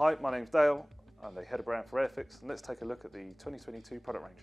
Hi, my name's Dale. I'm the head of brand for Airfix and let's take a look at the 2022 product range.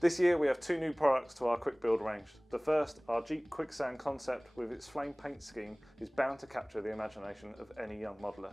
This year we have two new products to our quick build range. The first, our Jeep Quicksand concept with its flame paint scheme is bound to capture the imagination of any young modeller.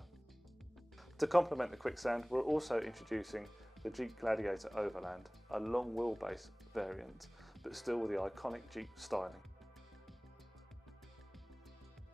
To complement the Quicksand, we're also introducing the Jeep Gladiator Overland, a long wheelbase variant, but still with the iconic Jeep styling.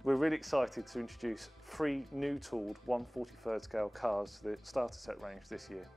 We're really excited to introduce three new tooled 143rd scale cars to the starter set range this year.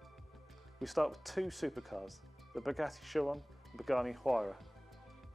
We start with two supercars, the Bugatti Chiron and Pagani Huayra,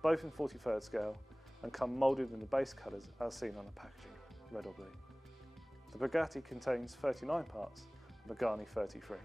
both in 43rd scale and come moulded in the base colours as seen on the packaging, red or blue. The Bugatti contains 39 parts, and Pagani 33.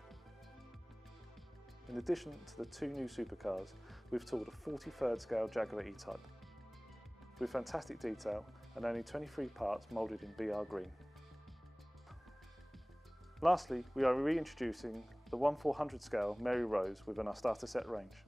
In addition to the two new supercars, we've tooled a 43rd scale Jaguar E-Type with fantastic detail and only 23 parts moulded in BR green. Lastly, we are reintroducing the 1400 scale Mary Rose within our starter set range.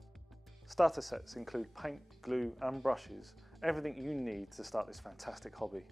Starter sets include paint, glue and brushes, everything you need to start this fantastic hobby.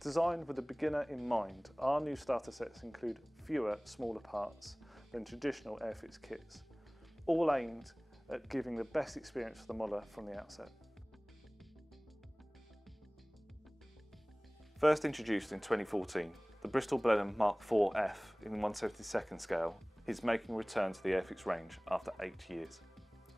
Designed with the beginner in mind, our new starter sets include fewer, smaller parts than traditional Airfix kits, all aimed at giving the best experience for the modeler from the outset. First introduced in 2014, the Bristol Blenheim Mark IV F in 172nd scale is making a return to the Airfix range after eight years.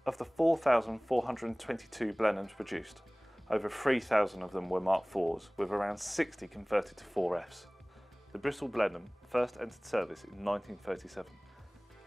Of the 4,422 Blenheims produced, over 3,000 of them were Mark IVs, with around 60 converted to 4Fs. The Bristol Blenheim first entered service in 1937,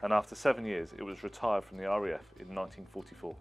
and after seven years it was retired from the RAF in 1944.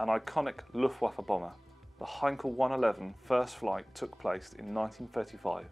An iconic Luftwaffe bomber, the Heinkel 111 first flight took place in 1935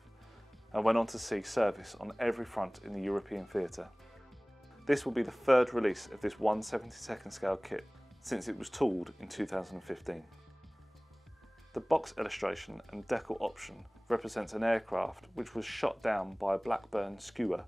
and went on to see service on every front in the European theatre. This will be the third release of this 172nd scale kit since it was tooled in 2015. The box illustration and decal option represents an aircraft which was shot down by a Blackburn Skua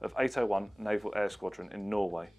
of 801 Naval Air Squadron in Norway,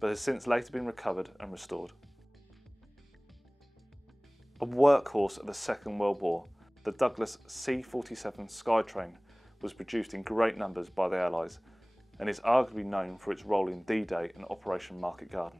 but has since later been recovered and restored. A workhorse of the Second World War, the Douglas C-47 Skytrain was produced in great numbers by the Allies and is arguably known for its role in D-Day and Operation Market Garden.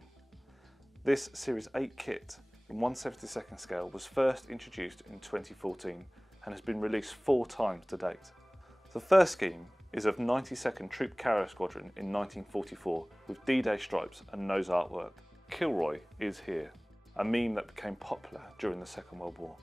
This Series 8 kit in 172nd scale was first introduced in 2014 and has been released four times to date. The first scheme is of 92nd Troop Carrier Squadron in 1944 with D-Day stripes and nose artwork. Kilroy is here, a meme that became popular during the Second World War.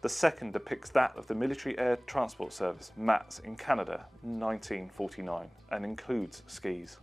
The second depicts that of the Military Air Transport Service, MATS, in Canada, 1949, and includes skis.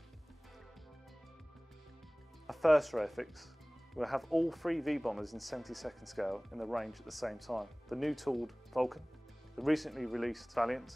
A first for Airfix We'll have all three V-bombers in 72nd scale in the range at the same time. The new tooled Vulcan, the recently released Valiant,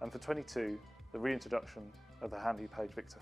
and for 22, the reintroduction of the Handley Page Victor.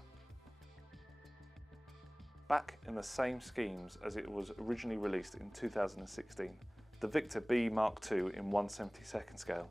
Back in the same schemes as it was originally released in 2016, the Victor B Mark II in 172nd scale.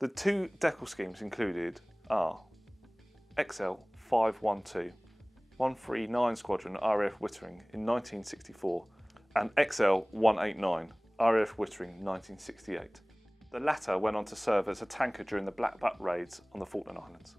The two decal schemes included are XL 512 139 Squadron RAF Wittering in 1964 and XL 189 RAF Wittering 1968. The latter went on to serve as a tanker during the Black Buck raids on the Falkland Islands.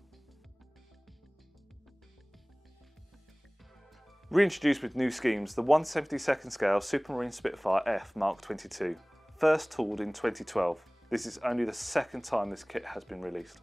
Reintroduced with new schemes, the 172nd scale Supermarine Spitfire F Mark 22. First tooled in 2012, this is only the second time this kit has been released.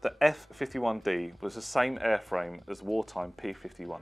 The F-51D was the same airframe as wartime P-51.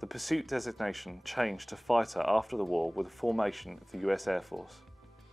The pursuit designation changed to fighter after the war with the formation of the US Air Force.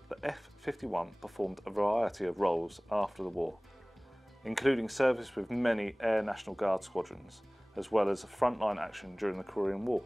The F-51 performed a variety of roles after the war, including service with many Air National Guard squadrons, as well as a frontline action during the Korean War.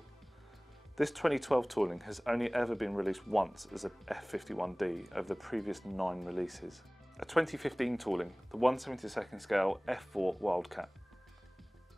This 2012 tooling has only ever been released once as a F-51D over the previous nine releases. A 2015 tooling, the 172nd scale F4 Wildcat.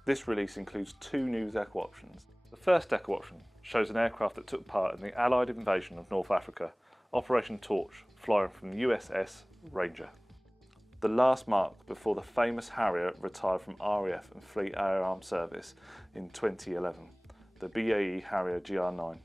This release includes two new deco options. The first deco option shows an aircraft that took part in the Allied invasion of North Africa, Operation Torch, flying from the USS Ranger. The last mark before the famous Harrier retired from RAF and Fleet Air Arm Service in 2011, the BAE Harrier GR9.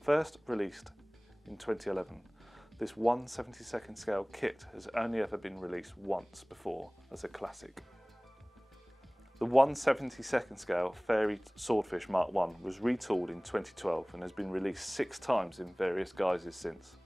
First released in 2011, this 172nd scale kit has only ever been released once before as a classic. The 172nd scale Fairey Swordfish Mark I was retooled in 2012 and has been released six times in various guises since.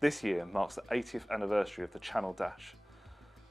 This year marks the 80th anniversary of the Channel Dash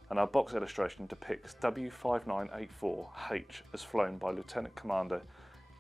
and our box illustration depicts W5984H as flown by Lieutenant Commander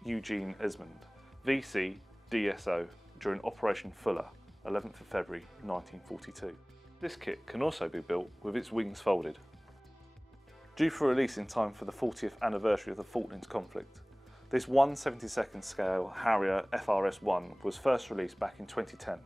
Eugene Esmonde, VC DSO during Operation Fuller, 11th of February 1942. This kit can also be built with its wings folded. Due for release in time for the 40th anniversary of the Falklands conflict, this 172nd scale Harrier FRS-1 was first released back in 2010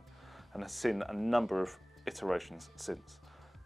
and has seen a number of iterations since.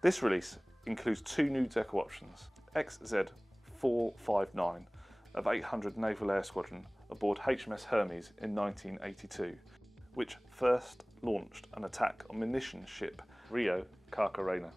This release includes two new deco options, XZ459 of 800 Naval Air Squadron aboard HMS Hermes in 1982, which first launched an attack on munition ship Rio Carcarañá.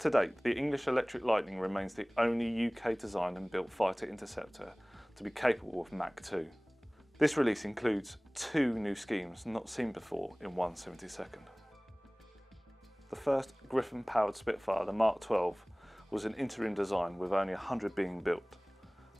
To date, the English Electric Lightning remains the only UK designed and built fighter interceptor to be capable of Mach 2. This release includes two new schemes not seen before in 172nd. The first Griffon-powered Spitfire, the Mark 12, was an interim design with only 100 being built.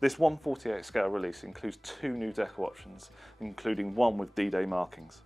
This 148 scale release includes two new deco options, including one with D-Day markings.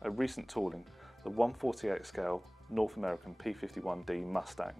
A recent tooling, the 148 scale North American P-51D Mustang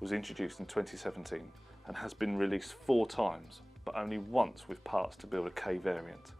was introduced in 2017 and has been released four times, but only once with parts to build a K variant.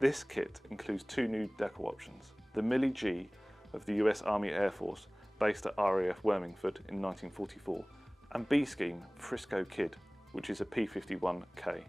This kit includes two new deco options, the Millie G of the US Army Air Force based at RAF Wormingford in 1944 and B Scheme Frisco Kid which is a P51K.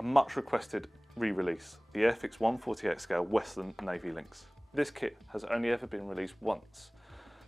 A much requested re-release, the Airfix 148 scale Westland Navy Lynx. This kit has only ever been released once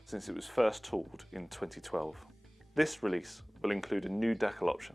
since it was first tooled in 2012. This release will include a new decal option,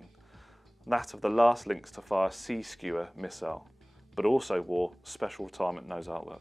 that of the last Lynx to fire Sea Skua missile, but also wore special retirement nose artwork.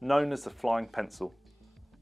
Known as the Flying Pencil,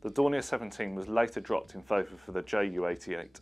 the Dornier 17 was later dropped in favour for the Ju-88.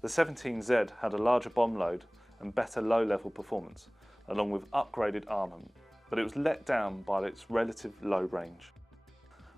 The 17Z had a larger bomb load and better low-level performance, along with upgraded armament, but it was let down by its relative low range.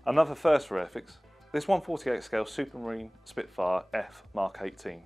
Another first for Airfix, this 148 scale Supermarine Spitfire F Mark 18.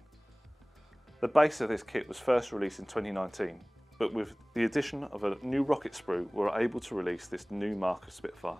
The base of this kit was first released in 2019, but with the addition of a new rocket sprue, we were able to release this new Mark of Spitfire.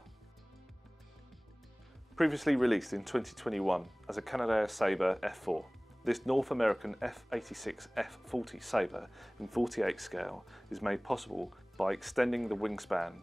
Previously released in 2021 as a Canadair Sabre F4, this North American F-86 F-40 Sabre in 48 scale is made possible by extending the wingspan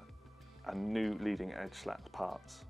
and new leading edge slat parts.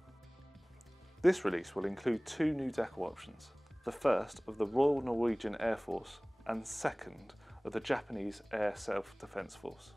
This release will include two new deco options, the first of the Royal Norwegian Air Force and second of the Japanese Air Self-Defense Force.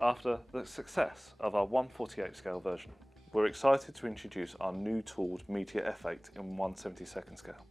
After the success of our 148 scale version, we're excited to introduce our new tooled Meteor F8 in 172nd scale.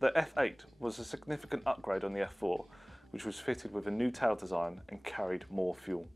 The F8 was a significant upgrade on the F4, which was fitted with a new tail design and carried more fuel.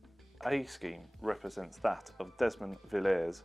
A scheme represents that of Desmond Villiers,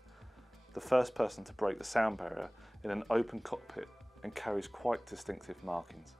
the first person to break the sound barrier in an open cockpit and carries quite distinctive markings.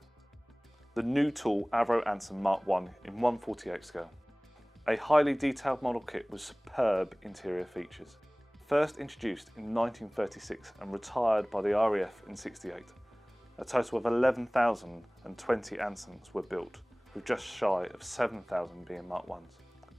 The new tool Avro Anson Mark I in 148 scale a highly detailed model kit with superb interior features. First introduced in 1936 and retired by the RAF in 68, a total of 11,020 Ansons were built, with just shy of 7,000 being Mark 1s.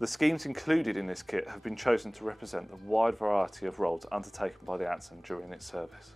The schemes included in this kit have been chosen to represent the wide variety of roles undertaken by the Anson during its service.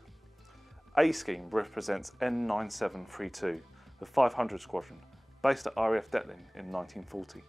A scheme represents N9732, the 500 Squadron, based at RAF Detling in 1940.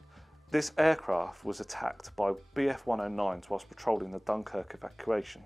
This aircraft was attacked by Bf-109s whilst patrolling the Dunkirk evacuation.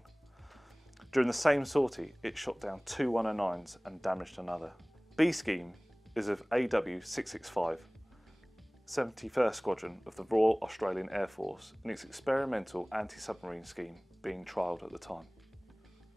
During the same sortie, it shot down two 109s and damaged another. B scheme is of AW665, 71st Squadron of the Royal Australian Air Force in its experimental anti-submarine scheme being trialled at the time.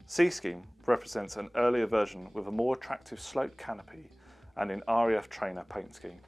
C scheme represents an earlier version with a more attractive sloped canopy and an RAF trainer paint scheme.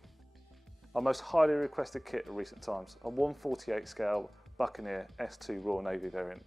Our most highly requested kit of recent times, a 148 scale Buccaneer S2 Royal Navy variant.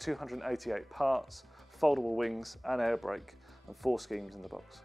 288 parts, foldable wings and air brake and four schemes in the box.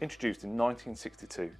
Introduced in 1962,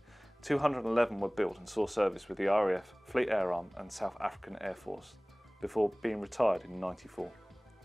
211 were built and saw service with the RAF, Fleet Air Arm and South African Air Force before being retired in 94.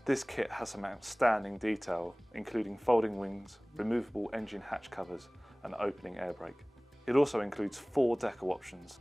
This kit has some outstanding detail, including folding wings, removable engine hatch covers and opening air brake. It also includes four deco options.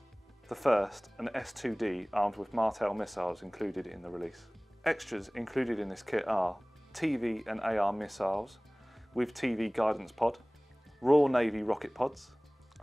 The first, an S2D armed with Martel missiles included in the release. Extras included in this kit are TV and AR missiles with TV guidance pod, Royal Navy rocket pods,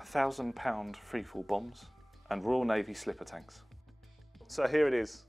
a thousand pound freefall bombs and Royal Navy slipper tanks. So here it is,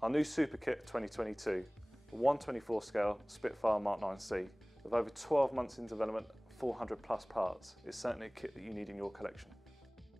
our new Super Kit 2022, the 124 scale Spitfire Mark 9C with over 12 months in development, 400 plus parts is certainly a kit that you need in your collection.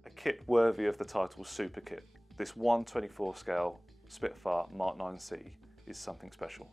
A kit worthy of the title Super Kit, this 124 scale Spitfire Mark 9C is something special.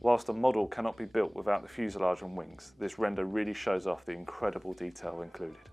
Whilst a model cannot be built without the fuselage and wings, this render really shows off the incredible detail included.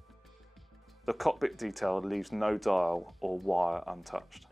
The cockpit detail leaves no dial or wire untouched.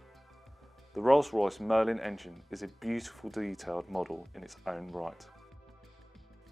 The Rolls-Royce Merlin engine is a beautiful detailed model in its own right.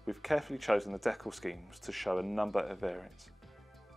We've carefully chosen the decal schemes to show a number of variants,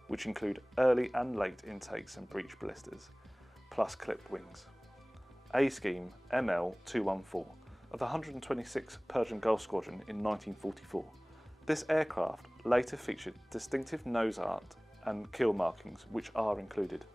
which include early and late intakes and breech blisters, plus clipped wings. A scheme ML214 of the 126 Persian Gulf Squadron in 1944. This aircraft later featured distinctive nose art and keel markings which are included.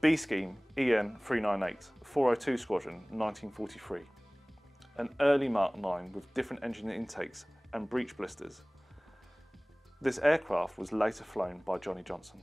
B scheme EN 398 402 Squadron 1943. An early Mark 9 with different engine intakes and breech blisters. This aircraft was later flown by Johnnie Johnson.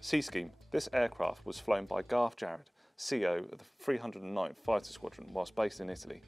C scheme. This aircraft was flown by Garth Jarrett CO of the 309th Fighter Squadron whilst based in Italy.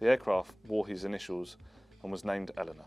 The aircraft wore his initials and was named Eleanor.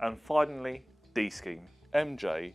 And finally, D scheme, MJ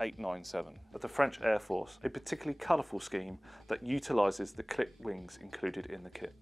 897 of the French Air Force, a particularly colourful scheme that utilises the clip wings included in the kit.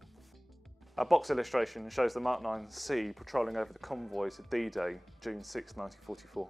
Our box illustration shows the Mark 9C patrolling over the convoys at D-Day, June 6, 1944.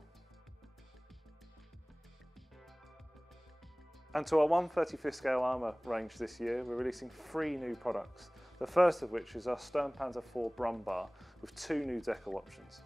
And to our 135th scale armour range this year, we're releasing three new products. The first of which is our Sturmpanzer IV Brummbär with two new deco options.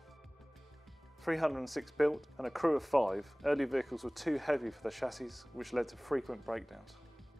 306 built and a crew of five, early vehicles were too heavy for the chassis, which led to frequent breakdowns.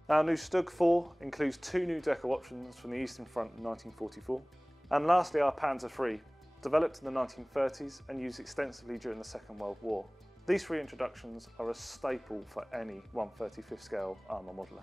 Our new Stug 4 includes two new deco options from the Eastern Front in 1944. And lastly, our Panzer III, developed in the 1930s and used extensively during the Second World War. These three introductions are a staple for any 135th scale armour modeller.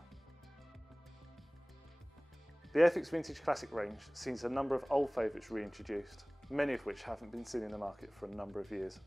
The Airfix Vintage Classic range sees a number of old favourites reintroduced, many of which haven't been seen in the market for a number of years.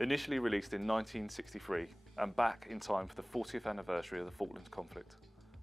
Initially released in 1963 and back in time for the 40th anniversary of the Falklands conflict,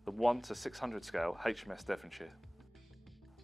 the 1 to 600 scale HMS Devonshire.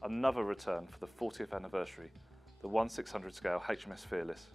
Another return for the 40th anniversary, the 1 600 scale HMS Fearless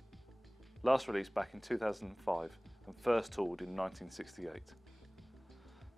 last released back in 2005 and first tooled in 1968.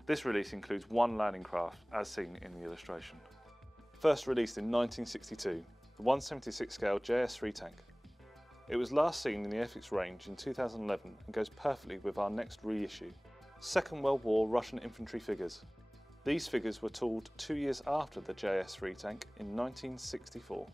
This release includes one landing craft as seen in the illustration. First released in 1962, the 176 scale JS3 tank. It was last seen in the Airfix range in 2011 and goes perfectly with our next reissue. Second World War Russian infantry figures. These figures were tooled two years after the JS3 tank in 1964.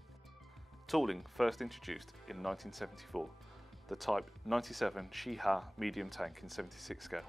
Tooling first introduced in 1974 the Type 97 Chi-Ha medium tank in 76 scale.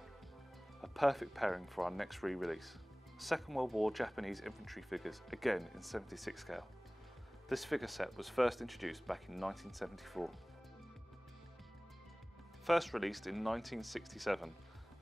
A perfect pairing for our next re-release. Second World War Japanese infantry figures, again in 76 scale. This figure set was first introduced back in 1974. First released in 1967,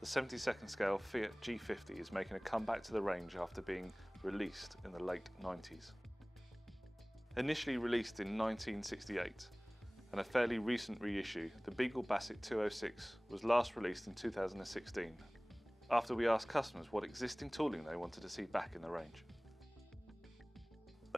the 72nd scale Fiat G50 is making a comeback to the range after being released in the late 90s. Initially released in 1968, and a fairly recent reissue, the Beagle Basset 206 was last released in 2016, after we asked customers what existing tooling they wanted to see back in the range.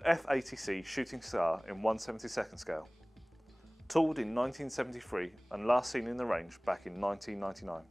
The F80C Shooting Star in 172nd scale, tooled in 1973 and last seen in the range back in 1999.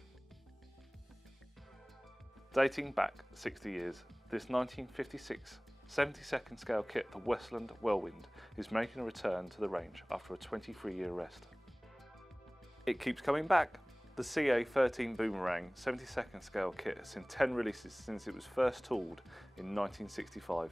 Dating back 60 years, this 1956 72nd scale kit for Westland Whirlwind is making a return to the range after a 23 year rest. It keeps coming back. The CA13 Boomerang 72nd scale kit has seen 10 releases since it was first tooled in 1965.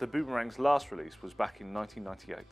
The Boomerang's last release was back in 1998.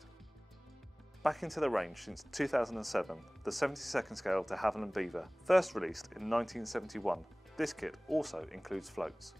Back into the range since 2007, the 72nd scale de Havilland Beaver, first released in 1971. This kit also includes floats.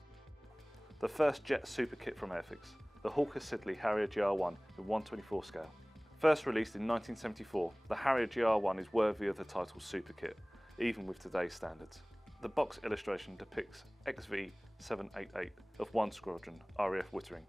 The first jet super kit from Airfix, the Hawker Siddeley Harrier GR1 in 124 scale. First released in 1974, the Harrier GR1 is worthy of the title super kit, even with today's standards. The box illustration depicts XV-788 of 1 Squadron RAF Wittering.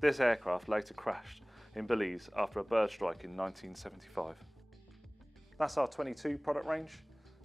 This aircraft later crashed in Belize after a bird strike in 1975. That's our 22 product range.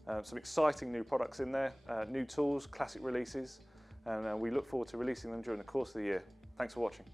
Uh, some exciting new products in there, uh, new tools, classic releases, and uh, we look forward to releasing them during the course of the year. Thanks for watching.